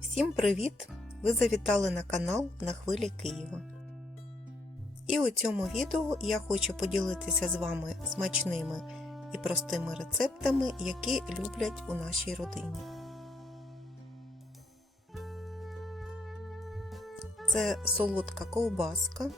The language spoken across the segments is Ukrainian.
Всім привіт! Ви завітали на канал на хвилі Києва. І у цьому відео я хочу поділитися з вами смачними і простими рецептами, які люблять у нашій родині. Це солодка ковбаска,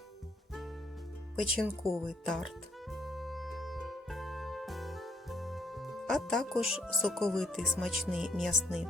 печінковий тарт, а також соковитий смачний м'ясний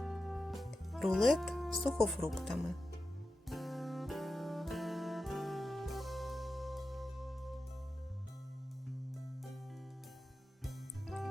рулет з сухофруктами.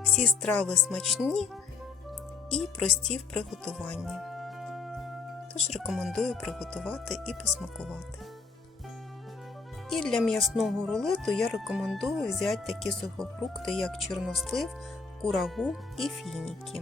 Всі страви смачні і прості в приготуванні. Тож рекомендую приготувати і посмакувати. І для м'ясного рулету я рекомендую взяти такі сухофрукти, як чорнослив, курагу і фініки.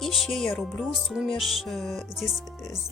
І ще я роблю суміш е, зі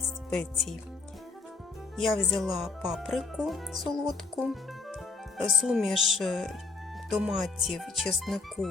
спецій. Я взяла паприку солодку, суміш е, томатів, чеснику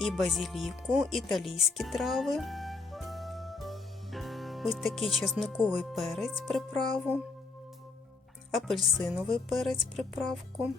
і базіліку, італійські трави. Ось такий чесниковий перець приправу, апельсиновий перець приправку,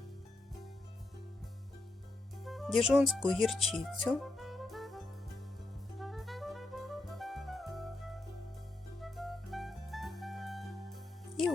діжонську гірчицю.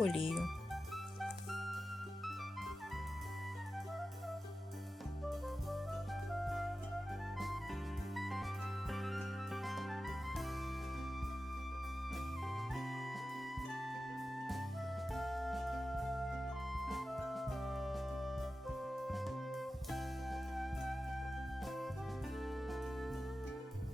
Олію.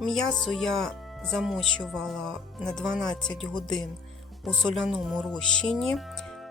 М'ясо я замочувала на 12 годин у соляному розчині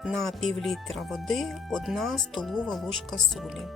на пів літра води 1 столова ложка солі.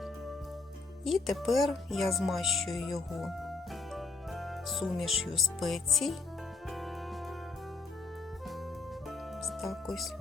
І тепер я змащую його сумішю спецій. Так ось.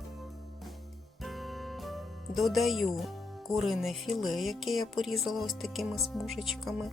Додаю курине філе, яке я порізала ось такими смужечками.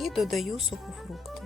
І додаю сухофрукти.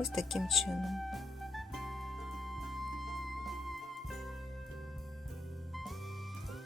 Ось таким чином.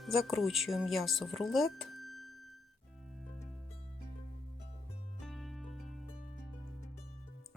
Закручую м'ясо в рулет.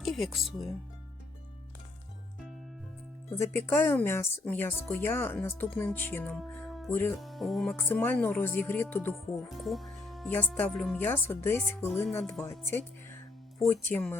І фіксую. Запікаю м'язко я наступним чином. У максимально розігріту духовку я ставлю м'ясо десь хвилин на 20, потім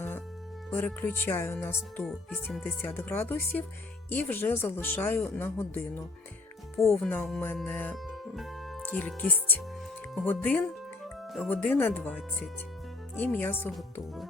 переключаю на 180 градусів і вже залишаю на годину. Повна в мене кількість годин, година 20, і м'ясо готове.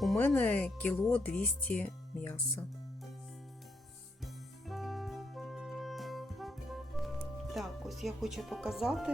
У мене кіло 200 м'яса. Ось я хочу показати,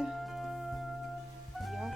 як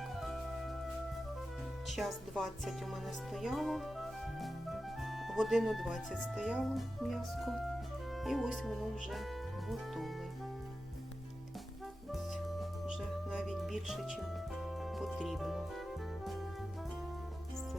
час 20 у мене стояло, годину 20 стояло м'яско, і ось воно вже готове. Ось вже навіть більше, ніж потрібно. Все,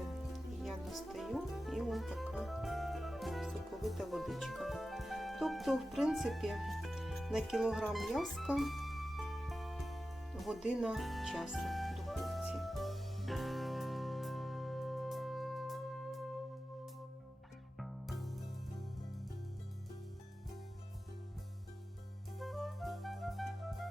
я достаю і ось така соковита водичка. Тобто, в принципі, на кілограм м'яска година часу духовці.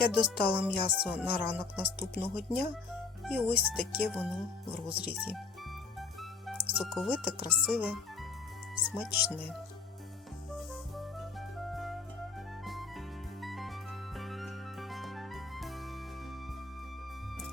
Я достала м'ясо на ранок наступного дня і ось таке воно в розрізі. Соковите, красиве, смачне.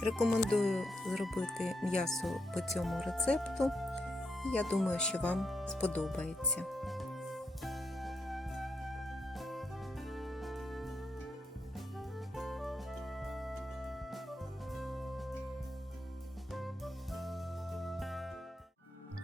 Рекомендую зробити м'ясо по цьому рецепту, я думаю, що вам сподобається.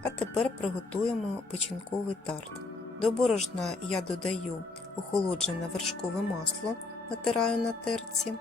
А тепер приготуємо печінковий тарт. До борошна я додаю охолоджене вершкове масло, натираю на терці,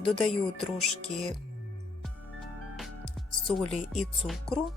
додаю трошки солі і цукру,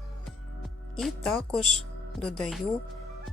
і також додаю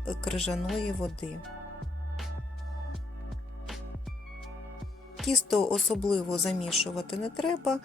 е, крижаної води. Тісто особливо замішувати не треба,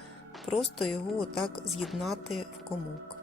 просто його отак з'єднати в комок.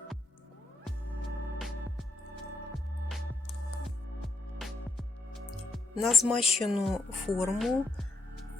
На змащену форму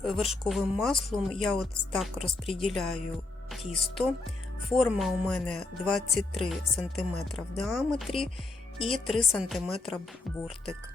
вершковим маслом я от так розподіляю тісто. Форма у мене 23 см в діаметрі і 3 см бортик.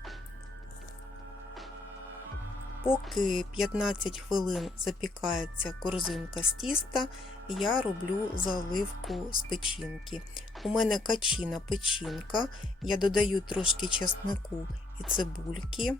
Поки 15 хвилин запікається корзинка з тіста, я роблю заливку з печінки. У мене качіна печінка, я додаю трошки чеснику і цибульки,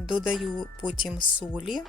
додаю потім солі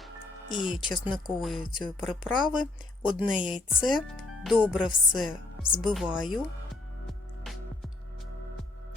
і чесникової цієї приправи, одне яйце, добре все збиваю.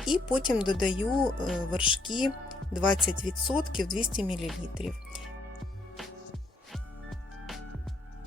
І потім додаю вершки 20% 200 мл.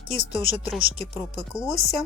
Тісто вже трошки пропеклося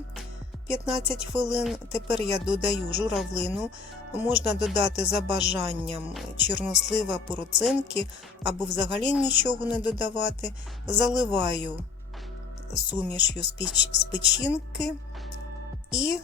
15 хвилин. Тепер я додаю журавлину. Можна додати за бажанням чорнослива, пороцинки або взагалі нічого не додавати. Заливаю сумішю з печінки і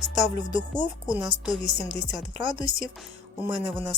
ставлю в духовку на 180 градусів. У мене вона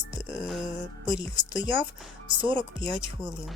пиріг стояв 45 хвилин.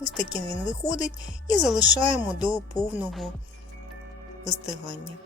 Ось таким він виходить і залишаємо до повного вистигання.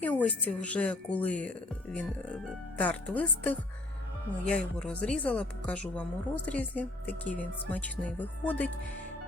І ось вже коли він тарт вистиг, я його розрізала, покажу вам у розрізі. Такий він смачний виходить.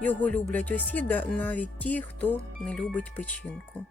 Його люблять усі, навіть ті, хто не любить печінку.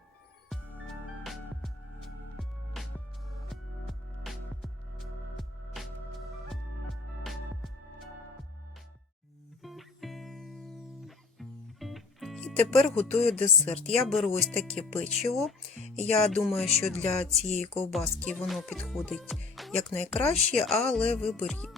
Тепер готую десерт. Я беру ось таке печиво. Я думаю, що для цієї ковбаски воно підходить якнайкраще, але ви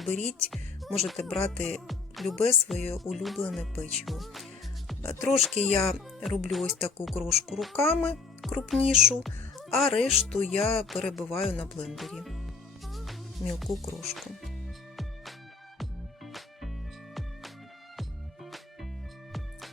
беріть, можете брати любе своє улюблене печиво. Трошки я роблю ось таку крошку руками крупнішу, а решту я перебиваю на блендері мілку крошку.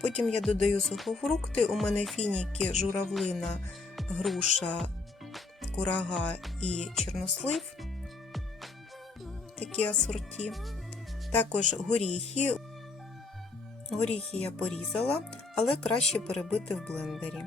Потім я додаю сухофрукти. У мене фініки, журавлина, груша, курага і чорнослив. Такі асорті. Також горіхи. Горіхи я порізала, але краще перебити в блендері.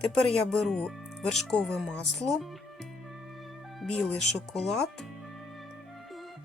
Тепер я беру вершкове масло, білий шоколад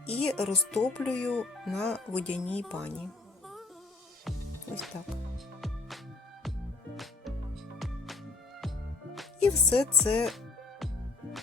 і розтоплюю на водяній пані. Ось так. Все це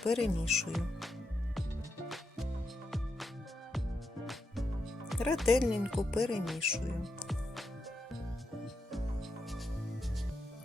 перемішую. Ретельненько перемішую.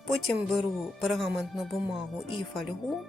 Потім беру пергаментну бумагу і фольгу,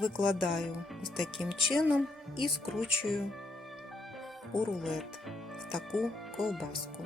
викладаю ось таким чином і скручую у рулет в таку ковбаску.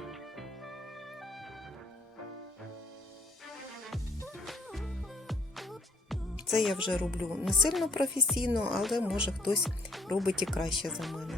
Це я вже роблю не сильно професійно, але може хтось робить і краще за мене.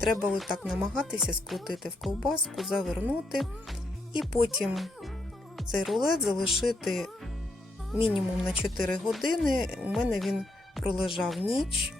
Треба отак намагатися скрутити в ковбаску, завернути, і потім цей рулет залишити мінімум на 4 години. У мене він пролежав ніч.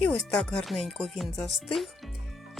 І ось так гарненько він застиг.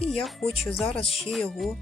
І я хочу зараз ще його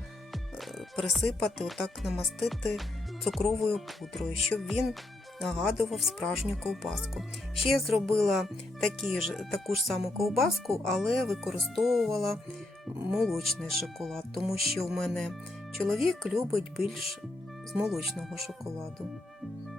присипати, отак намастити цукровою пудрою, щоб він нагадував справжню ковбаску. Ще я зробила такі ж, таку ж саму ковбаску, але використовувала молочний шоколад, тому що в мене чоловік любить більш з молочного шоколаду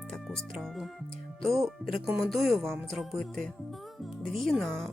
таку страву. То рекомендую вам зробити дві, на,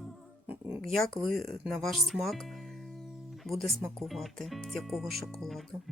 як ви на ваш смак буде смакувати, з якого шоколаду.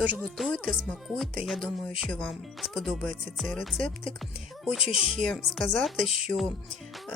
Тож готуйте, смакуйте. Я думаю, що вам сподобається цей рецептик. Хочу ще сказати, що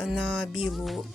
е, на білу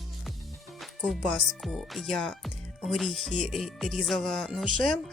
ковбаску я горіхи різала ножем,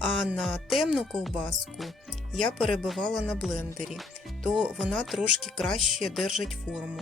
а на темну ковбаску я перебивала на блендері, то вона трошки краще держить форму.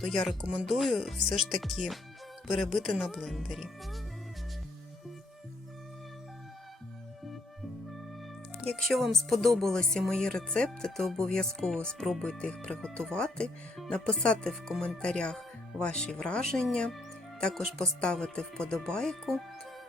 То я рекомендую все ж таки перебити на блендері. Якщо вам сподобалися мої рецепти, то обов'язково спробуйте їх приготувати, написати в коментарях ваші враження, також поставити вподобайку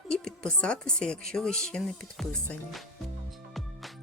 і підписатися, якщо ви ще не підписані.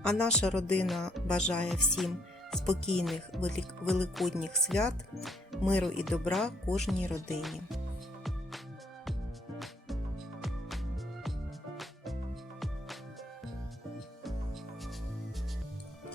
А наша родина бажає всім спокійних великодніх свят, миру і добра кожній родині.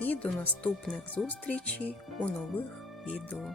І до наступних зустрічей у нових відео.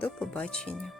До побачення!